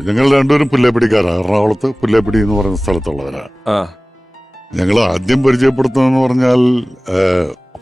തീർച്ചയായിട്ടും ഞങ്ങൾ രണ്ടുപേരും പുല്ലേപ്പിടിക്കാരാണ് എറണാകുളത്ത് പുല്ലേപ്പിടി എന്ന് പറയുന്ന സ്ഥലത്തുള്ളവരാണ് ആ. ഞങ്ങൾ ആദ്യം പരിചയപ്പെടുത്തുന്നതെന്ന് പറഞ്ഞാൽ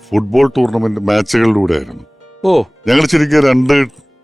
ഫുട്ബോൾ ടൂർണമെന്റ് മാച്ചുകളിലൂടെ ആയിരുന്നു ഓ. ഞങ്ങൾ ശരിക്കും രണ്ട്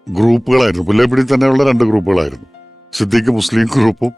ഗ്രൂപ്പുകളായിരുന്നു. പുല്ലേപ്പിടി തന്നെയുള്ള രണ്ട് ഗ്രൂപ്പുകളായിരുന്നു. സിദ്ദിഖ് മുസ്ലിം ഗ്രൂപ്പും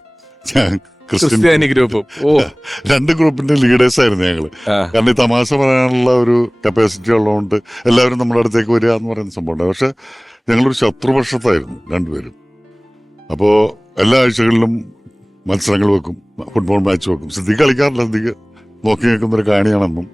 ഞാൻ ക്രിസ്ത്യൻ ക്രിസ്ത്യാനി ഗ്രൂപ്പും. ഓ. രണ്ട് ഗ്രൂപ്പിന്റെ ലീഡേഴ്സ് ആയിരുന്നു ഞങ്ങൾ കാരണം ഈ തമാശ പറയാനുള്ള ഒരു കപ്പാസിറ്റി ഉള്ളതുകൊണ്ട് എല്ലാവരും നമ്മുടെ അടുത്തേക്ക് വരിക എന്ന് പറയുന്ന സംഭവമുണ്ട് പക്ഷെ ഞങ്ങളൊരു ശത്രുപക്ഷത്തായിരുന്നു രണ്ടുപേരും. അപ്പോൾ എല്ലാ ആഴ്ചകളിലും മത്സരങ്ങൾ വെക്കും ഫുട്ബോൾ മാച്ച് വെക്കും. സിദ്ദിഖ് കളിക്കാറില്ല സിദ്ദിഖ് നോക്കി നിൽക്കുന്ന ഒരു കാണിയാണെന്നും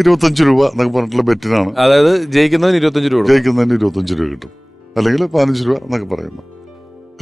ഇരുപത്തഞ്ച് രൂപ എന്നൊക്കെ പറഞ്ഞിട്ടുള്ള ബെറ്റിനാണ്. അതായത് ജയിക്കുന്നതിന് ഇരുപത്തഞ്ച് രൂപ. ജയിക്കുന്നതിന് ഇരുപത്തഞ്ച് രൂപ കിട്ടും. അല്ലെങ്കിൽ പതിനഞ്ച് രൂപ എന്നൊക്കെ പറയുന്നു.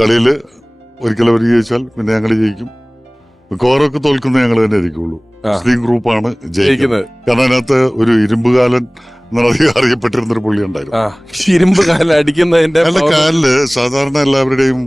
കളിയിൽ ഒരിക്കലും അവർ ജയിച്ചാൽ പിന്നെ ഞങ്ങൾ ജയിക്കും. കോറൊക്കെ തോൽക്കുന്നത് ഞങ്ങൾ തന്നെ ഇരിക്കുള്ളൂ. മുസ്ലിം ഗ്രൂപ്പാണ് ജയിക്കുന്നത്. കാരണം അതിനകത്ത് ഒരു ഇരുമ്പുകാലൻ എന്നധികം അറിയപ്പെട്ടിരുന്ന ഒരു പുള്ളി ഉണ്ടായിരുന്നു. ഇരുമ്പ് അയാളുടെ കാലിൽ സാധാരണ എല്ലാവരുടെയും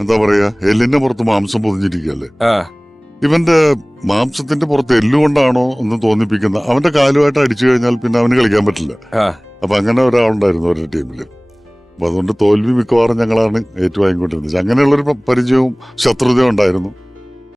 എന്താ പറയാ എല്ലിന്റെ പുറത്ത് മാംസം പൊതിഞ്ഞിരിക്കുകയല്ലേ ഇവന്റെ മാംസത്തിന്റെ പുറത്ത് എല്ലുകൊണ്ടാണോ എന്ന് തോന്നിപ്പിക്കുന്ന അവന്റെ കാലുമായിട്ട് അടിച്ചു കഴിഞ്ഞാൽ പിന്നെ അവന് കളിക്കാൻ പറ്റില്ല. അപ്പൊ അങ്ങനെ ഒരാളുണ്ടായിരുന്നു അവരുടെ ടീമിൽ അപ്പൊ അതുകൊണ്ട് തോൽവി മിക്കവാറും ഞങ്ങളാണ് ഏറ്റുവാങ്ങിക്കൊണ്ടിരുന്നത്. അങ്ങനെയുള്ളൊരു പരിചയവും ശത്രുതയും ഉണ്ടായിരുന്നു.